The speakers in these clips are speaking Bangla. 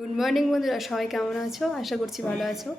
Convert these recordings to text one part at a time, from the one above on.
গুড মর্নিং বন্ধুরা, সবাই কেমন আছো? আশা করছি ভালো আছো।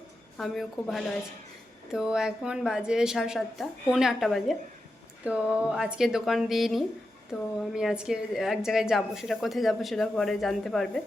আমিও খুব ভালো আছি। তো এখন বাজে সাড়ে সাতটা, পৌনে আটটা বাজে। তো আজকে দোকান দিইনি। তো আমি আজকে এক জায়গায় যাব, সেটা কোথায় যাব সেটা পরে জানতে পারবে।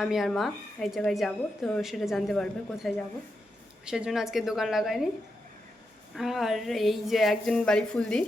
আমি আর মা এক জায়গায় যাব, তো সেটা জানতে পারবে কোথায় যাব। সেজন্য আজকে দোকান লাগাইনি। আর এই যে একজন বাড়ি ফুল দিই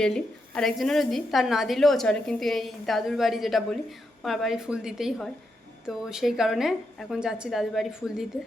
ডেলি, আর একজনেরও দিই তার না দিলেও চলে, কিন্তু এই দাদুর বাড়ি যেটা বলি, ওনার বাড়ি ফুল দিতেই হয়। তো সেই কারণে এখন যাচ্ছি দাদুর বাড়ি ফুল দিতে।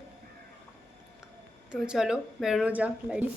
তো চলো, বেরোনো যাক লাইট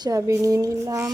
চাবি নিয়ে নিলাম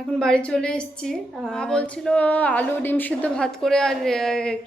এখন বাড়ি চলে এসেছি। মা বলছিল আলু ডিম সিদ্ধ ভাত করে আর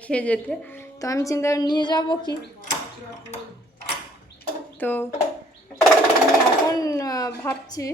খেয়ে যেতে। তো আমি চিন্তা নিয়ে যাব কি? তো আমি এখন ভাবছি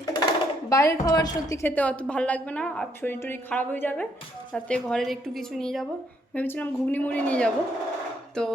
বাইরের খাবার সত্যি খেতে অত ভালো লাগবে না আর শরীর টরীর খারাপ হয়ে যাবে। তাতে ঘরের একটু কিছু নিয়ে যাব। ভেবেছিলাম ঘুগনি মুড়ি নিয়ে যাব। তো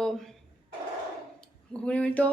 ঘুগনি মুড়ি তো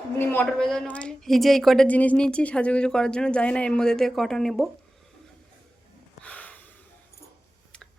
ঘুগনি মটর বেজানো হয়নি। এই যে এই কটা জিনিস নিয়েছি সাজুগুজু করার জন্য জানি না এর মধ্যে থেকে কটা নেব।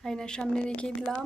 আয়নার সামনে রেখে দিলাম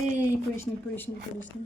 এই পড়িস নি পড়িস নি পড়িস নি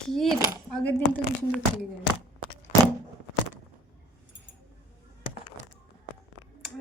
কি রে আগের দিন তো কি সুন্দর থেকে গেল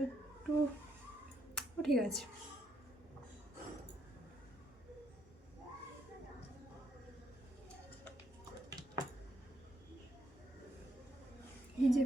একটু ঠিক আছে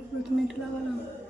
এই যে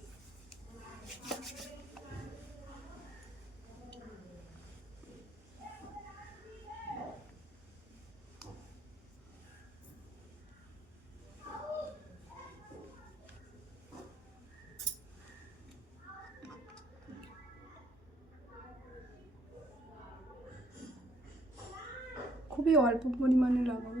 খুবই অল্প পরিমাণে লাগাবো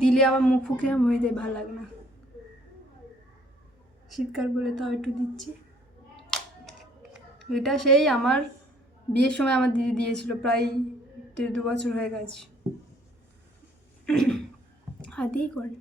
দিলে আবার মুখ ফুকে হয়ে যায়, ভালো লাগে না। শীতকাল বলে তাও একটু দিচ্ছি। এটা সেই আমার বিয়ের সময় আমার দিদি দিয়েছিল, প্রায় দেড় দু বছর হয়ে গেছে। হাতেই করে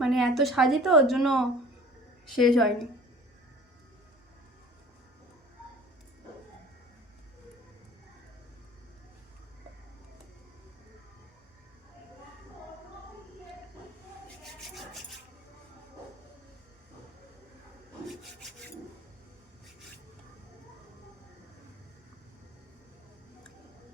মানে এত সাজি তো, ওর জন্য শেষ হয়নি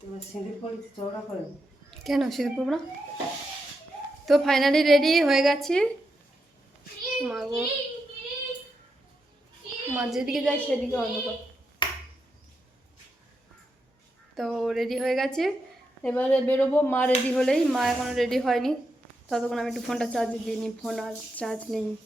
তোমার সিঁদুর কেন পড়ব না? তো ফাইনালি রেডি হয়ে গেছি। মা যেদিকে যায় সেদিকে অন্ধকার। তো রেডি হয়ে গেছে। এবারে বেরোবো, মা রেডি হলেই। মা এখনও রেডি হয়নি। ততক্ষণ আমি একটু ফোনটা চার্জে দিইনি ফোন আর চার্জ নেই।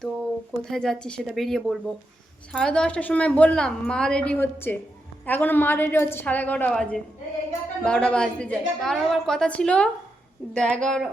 তো কোথায় যাচ্ছি সেটা বেরিয়ে বলব। সাড়ে দশটার সময় বললাম, মা রেডি হচ্ছে। এখনও মা রেডি হচ্ছে সাড়ে এগারোটা বাজে। বারোটা বাজতে যায়। বারো হওয়ার কথা ছিল এগারো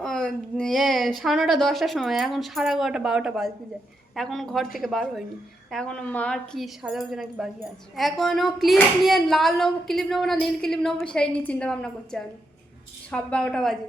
ইয়ে সাড়ে নটা দশটার সময়। এখন সাড়ে এগারোটা বারোটা বাজতে যায়। এখনও ঘর থেকে বার হয়নি। এখনও মার কি সাজা গুজো নাকি বাকি আছে। এখনও ক্লিপ নিয়ে লাল নেব ক্লিপ নেব না নীল ক্লিপ নেব সেই নিয়ে চিন্তা ভাবনা করছে আমি সব বারোটা বাজে।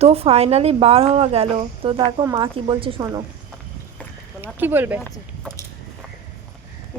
তো ফাইনালি বার হওয়া গেল। তো দেখো মা কি বলছে শোনো। কি বলবে?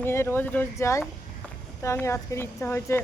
মেয়ে রোজ রোজ যায়। তা আমি আজকের ইচ্ছা হয়েছে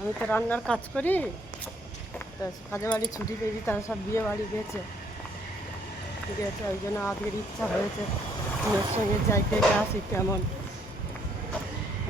আমি তো রান্নার কাজ করি। তা কাজে বাড়ি ছুটি পেয়েছি তারা সব বিয়ে বাড়ি গেছে। গেছে ওই জন্য আজকের ইচ্ছা হয়েছে মেয়ের সঙ্গে যাই দেখে আসি কেমন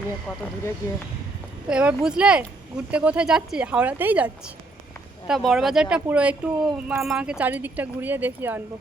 নিয়ে কত দূরে গিয়ে। তো এবার বুঝলে ঘুরতে কোথায় যাচ্ছি? হাওড়াতেই যাচ্ছি। তা বড়বাজারটা পুরো একটু মা মাকে চারিদিকটা ঘুরিয়ে দেখিয়ে আনব।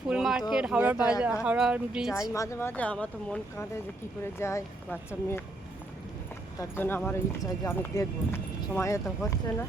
ফুল মার্কেট হাওড়ার বাজার হাওড়ার ব্রিজ যাই মাঝে মাঝে আমার তো মন কাঁদে যে কী করে যায় বাচ্চা মেয়ে। তার জন্য আমার ইচ্ছা যে আমি দেখব। সময় তো হচ্ছে না।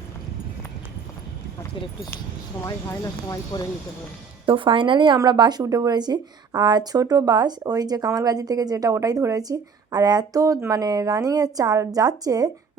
আজকের একটু সময় হয় না, সময় করে নিতে হবে। তো ফাইনালি আমরা বাস উঠে পড়েছি। আর ছোট বাস, ওই যে কামালগাজি থেকে যেটা ওটাই ধরেছি। আর এত মানে রানিংয়ে চার যাচ্ছে,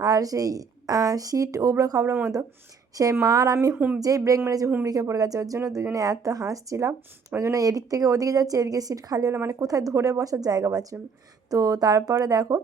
আর সেই সিট ওবড়ো খাবড়োর মতো। সেই মা আর আমি হুম, যেই ব্রেক মেরেছি মেরেছে হুমড়িকে পড়ে গেছে। ওর জন্য দুজনে এত হাসছিলাম। ওই জন্য এদিক থেকে ওদিকে যাচ্ছে, এদিকে সিট খালি হলো। মানে কোথায় ধরে বসার জায়গা পাচ্ছিলাম তো তারপরে দেখো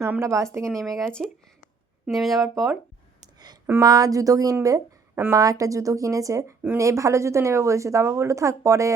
আমরা বাস থেকে নেমে গেছি। নেমে যাওয়ার পর মা জুতো কিনবে, মা একটা জুতো কিনেছে। এই ভালো জুতো নেবে বলছে। তারপর বলল, থাক, পরে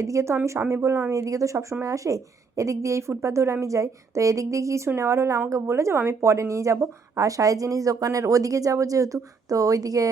এদিকে তো আমি আমি বললাম, আমি এদিকে তো সবসময় আসি। এদিক দিয়ে এই ফুটপাথ ধরে আমি যাই। তো এদিক দিয়ে কিছু নেওয়ার হলে আমাকে বলে যাব আমি পরে নিয়ে যাব। আর সায়ের জিনিস দোকানের ওদিকে যাব যেহেতু, তো ওইদিকে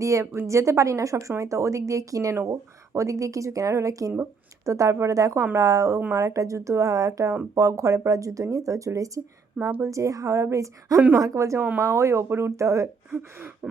দিয়ে যেতে পারি না সব সময় তো ওদিক দিয়ে কিনে নেব। ওদিক দিয়ে কিছু কেনার হলে কিনবো। তো তারপরে দেখো আমরা মার একটা জুতো একটা ঘরে পড়ার জুতো নিয়ে তো চলে এসেছি। মা বলছে হাওড়া ব্রিজ আমি মাকে বলছি, "ও মা, ওই ওপরে উঠতে হবে।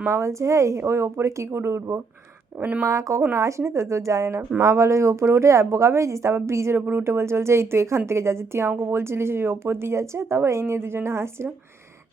মা বলছে হ্যাঁ ওই ওপরে কী করে উঠবো? মানে মা কখনো আসেনি তো তো জানে না। মা বলে, ওই ওপরে উঠে বোকা পেয়েছিস তারপর ব্রিজের ওপরে উঠে বলছে বলছে, এই তো এখান থেকে যাচ্ছে তুই আমাকে বলছিলিস ওই ওপর দিয়ে যাচ্ছে। তারপর এই নিয়ে দুজনে হাসছিলাম।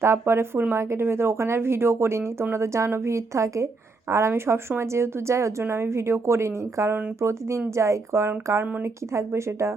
তারপরে ফুল মার্কেটের ভেতর, ওখানে আর ভিডিও করিনি। তোমরা তো জানো, ভিড় থাকে। আর আমি সব সময় যেহেতু যাই ওর জন্য আমি ভিডিও করিনি। কারণ প্রতিদিন যাই কারণ কার মনে কী থাকবে সেটা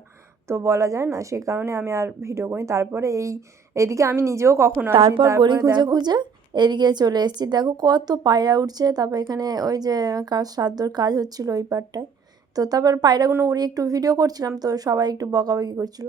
তো বলা যায় না। সেই কারণে আমি আর ভিডিও করি তারপরে এই এদিকে আমি নিজেও কখনো তারপর তারপরে খুঁজে খুঁজে এদিকে চলে এসেছি। দেখো কত পায়রা উঠছে। তারপর এখানে ওই যে কাজ সাধ্যর কাজ হচ্ছিল ওই পারটায় তো তারপর পায়রাগুলো উড়িয়ে একটু ভিডিও করছিলাম। তো সবাই একটু বকাবকি করছিল।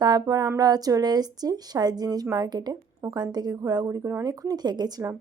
তারপর আমরা চলে এসেছি সাইজ জিনিস মার্কেটে ওখান থেকে ঘোরাঘুরি করে অনেকক্ষণই থেকেছিলাম।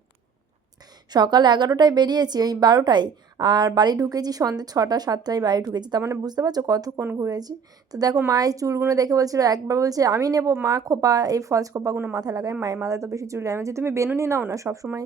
সকাল এগারোটায় বেরিয়েছি, ওই বারোটায়। আর বাড়ি ঢুকেছি সন্ধ্যে ছটা, সাতটায় বাড়ি ঢুকেছি। তার মানে বুঝতে পারছ কতক্ষণ ঘুরেছি? তো দেখো মায়ের চুলগুলো দেখে বলছিল, একবার বলছে, আমি নেব। মা খোপা, এই ফলস খোপাগুলো মাথায় লাগায়। মায়ের মাথায় তো বেশি চুল আমি বলছি, তুমি বেনুনি নাও না, সবসময়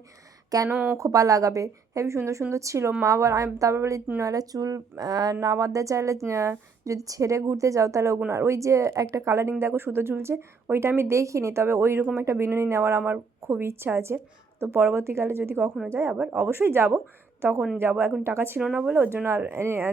কেন খোপা লাগাবে? হেবি সুন্দর সুন্দর ছিল। মা আবার, আমি তারপর বলি, নাহলে চুল না বাঁধতে চাইলে যদি ছেড়ে ঘুরতে যাও তাহলে ওগুলো আর ওই যে একটা কালারিং দেখো সুতো ঝুলছে, ওইটা আমি দেখিনি। তবে ওই রকম একটা বেনুনি নেওয়ার আমার খুব ইচ্ছা আছে। তো পরবর্তীকালে যদি কখনো যাই আবার অবশ্যই যাব। তখন যাব এখন টাকা ছিল না বলে ওর জন্য আর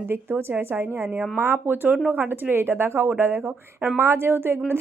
দেখতেও চাই- চাইনি না। মা প্রচণ্ড ঘাটা ছিল এটা দেখাও ওটা দেখাও। আর মা যেহেতু এগুলো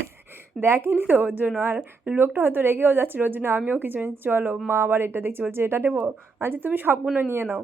দেখেনি তো ওর জন্য আর লোকটা হয়তো রেগেও যাচ্ছিল ওর জন্য আমিও কিছু চলো মা আবার এটা দেখছি বলছে এটা নেব? আচ্ছা তুমি সবগুলো নিয়ে নাও।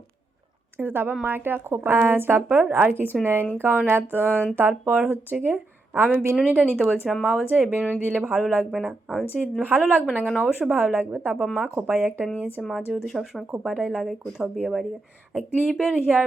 তারপর মা একটা খোপা তারপর আর কিছু নেয়নি কারণ এত তারপর হচ্ছে গিয়ে আমি বিনুনিটা নিতে বলছিলাম। মা বলছে এই বিনুনি দিলে ভালো লাগবে না। আমি বলছি ভালো লাগবে না কেন? অবশ্যই ভালো লাগবে। তারপর মা খোপাই একটা নিয়েছে। মা যেহেতু সবসময় খোপাটাই লাগাই কোথাও বিয়ে বাড়ি আর ক্লিপের হেয়ার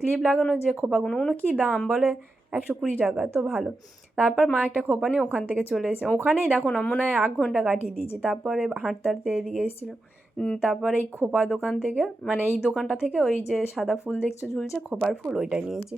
ক্লিপ লাগানো যে খোপাগুলো ওগুলো কী দাম বলে? একশো কুড়ি টাকা তো ভালো। তারপর মা একটা খোপা নিয়ে ওখান থেকে চলে এসে ওখানেই দেখো না মনে হয় আধ ঘণ্টা কাটিয়ে দিয়েছি। তারপরে হাঁটতে হাঁটতে এদিকে এসেছিলাম উম, তারপরে এই খোপা দোকান থেকে মানে এই দোকানটা থেকে ওই যে সাদা ফুল দেখছ ঝুলছে খোপার ফুল ওইটা নিয়েছি।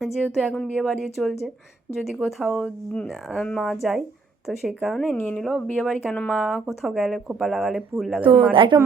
যেহেতু এখন বিয়ে বাড়ি চলছে যদি কোথাও মা যায় তো সেই কারণে নিয়ে নিল। বিয়ে বাড়ি কেন? মা কোথাও গেলে খোপা লাগালে ফুল লাগালে তো একটা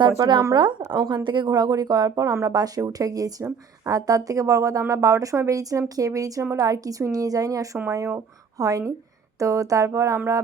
তারপরে আমরা ওখান থেকে ঘোরাঘুরি করার পর আমরা বাসে উঠে গিয়েছিলাম। আর তার থেকে বড় কথা আমরা বারোটার সময় বেরিয়েছিলাম খেয়ে বেরিয়েছিলাম বলে আর কিছু নিয়ে যাইনি আর সময়ও হয়নি। তো তারপর আমরা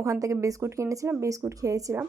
ওখান থেকে বিস্কুট কিনেছিলাম বিস্কুট খেয়েছিলাম।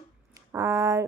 আর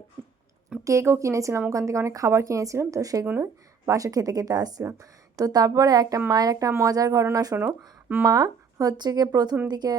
কেকও কিনেছিলাম ওখান থেকে অনেক খাবার কিনেছিলাম তো সেগুলো বাসে খেতে খেতে আসছিলাম। তো তারপরে একটা মায়ের একটা মজার ঘটনা শোনো। মা হচ্ছে গিয়ে প্রথম দিকে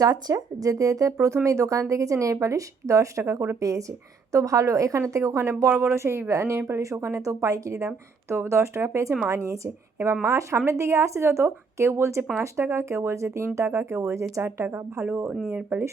যাচ্ছে, যেতে যেতে প্রথমেই দোকানে দেখেছে নেল পালিশ দশ টাকা করে পেয়েছে। তো ভালো, এখানে থেকে ওখানে বড় বড় সেই নেল পালিশ ওখানে তো পাইকারি দাম, তো দশ টাকা পেয়েছে, মা নিয়েছে। এবার মা সামনের দিকে আসছে যত, কেউ বলছে পাঁচ টাকা, কেউ বলছে তিন টাকা, কেউ বলছে চার টাকা, ভালো নেল পালিশ।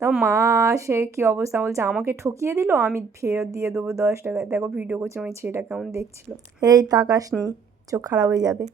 তাও মা সে কী অবস্থা বলছে, আমাকে ঠকিয়ে দিল? আমি ফেরত দিয়ে দেবো দশ টাকা দেখো ভিডিও করছি আমি ছেলেটা কেমন দেখছিল। এই তাকাস নি। চোখ খারাপ হয়ে যাবে।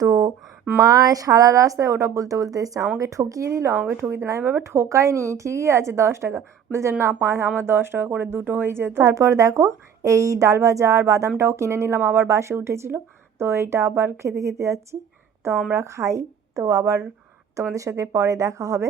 তো মা সারা রাস্তায় ওটা বলতে বলতে এসছে আমাকে ঠকিয়ে দিল আমাকে ঠকিয়ে দিল। আমি ভাবে ঠকাইনি ঠিকই আছে দশ টাকা। বলছে না পাঁচ আমার দশ টাকা করে দুটো হয়ে যেত। তারপর দেখো এই ডাল ভাজা আর বাদামটাও কিনে নিলাম আবার বাসে উঠেছিল। তো এইটা আবার খেতে খেতে যাচ্ছি। তো আমরা খাই। তো আবার তোমাদের সাথে পরে দেখা হবে।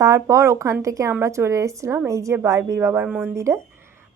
তারপর ওখান থেকে আমরা চলে এসেছিলাম এই যে বারবির বাবার মন্দিরে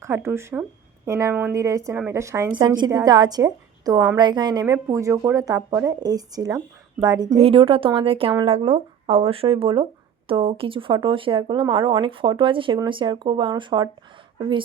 খাটুর শ্যাম এনার মন্দিরে এসেছিলাম এটা সায়েন্স সিটিতে আছে। তো আমরা এখানে নেমে পুজো করে তারপরে এসছিলাম বাড়িতে। ভিডিওটা তোমাদের কেমন লাগল অবশ্যই বলো। তো কিছু ফটো শেয়ার করলাম। আরও অনেক ফটো আছে সেগুলো শেয়ার করব। আরও শর্ট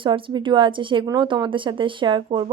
শর্টস ভিডিও আছে সেগুলোও তোমাদের সাথে শেয়ার করব।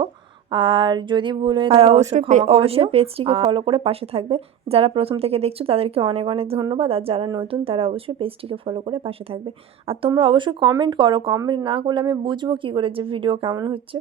আর যদি ভুল হয়ে থাকে অবশ্যই অবশ্যই পেজটিকে ফলো করে পাশে থাকবে। যারা প্রথম থেকে দেখছ তাদেরকে অনেক অনেক ধন্যবাদ। আর যারা নতুন তারা অবশ্যই পেজটিকে ফলো করে পাশে থাকবে। আর তোমরা অবশ্যই কমেন্ট করো। কমেন্ট না করলে আমি বুঝব কী করে যে ভিডিও কেমন হচ্ছে।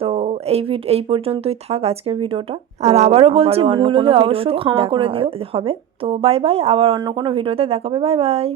তো এই এই পর্যন্তই থাক আজকের ভিডিওটা। আর আবারও বলছি ভুল হলে অবশ্যই ক্ষমা করে দিও। হবে। তো বাই বাই আবার অন্য কোনো ভিডিওতে দেখাবে বাই বাই।